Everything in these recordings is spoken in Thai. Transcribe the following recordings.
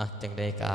อะจังใดกะ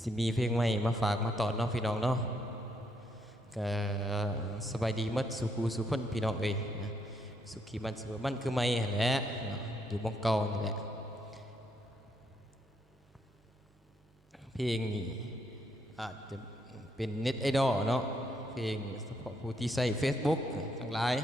สิมีเพลงใหม่มาฝากมาตอนเนาะพี่น้องเนาะก็สบายดีมัดสุขูสุขคนพี่น้องเอ้ยสุขีมันสุขมันคือไม่แหละอยู่บงเก่านี่แหละเพลงนี้อาจจะเป็นเน็ตไอดอลเนาะเพลงเฉพาะผู้ที่ใช้ Facebook ทั้งหลาย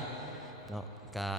เนาะ กา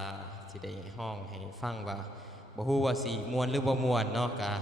สิได้ห้องให้ฟังว่าบ่ฮู้ว่าสีมวนหรือบ่มวนเนาะกา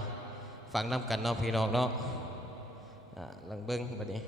ฟังนํกันเนาะพี่น้องเนาะอ่าลังเบิ่งบัดนี้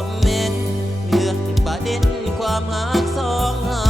อมเมนต์เรื่องประเด็นความหักสองเฮา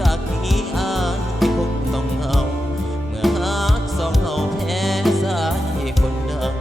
จากนี้อายคงต้องเฮาเมื่อหักสองเฮาแพ้สายคนเดัง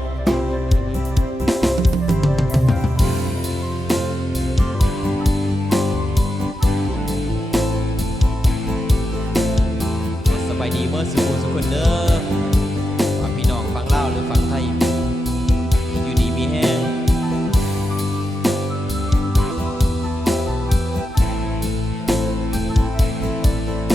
สบายดีเมื่อสู่สุขคนเด้อ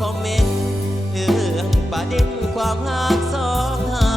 คอมเมนต์เรื่องประเด็นความหักสองเฮา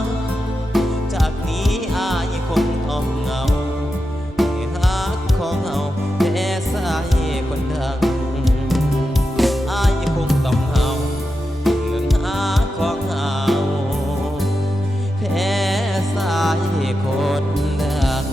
จากนี้อายคงต้องเหงาให้หักของเฮาแพ้สายคนดังอายคงต้องเฮาเรื่องหาของเฮาแพ้สายคนดัง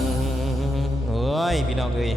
โอ้ยพี่น้องเอ้ย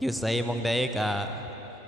อยู่ใส่มองใดกะ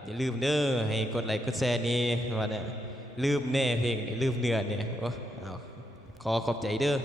อย่าลืมเด้อให้กดไลค์กดแชร์นี่ว่าเนี่ยลืมแน่เพลงนี่ลืมเนื้อเนี่ยโอ้เอาขอขอบใจเด้อ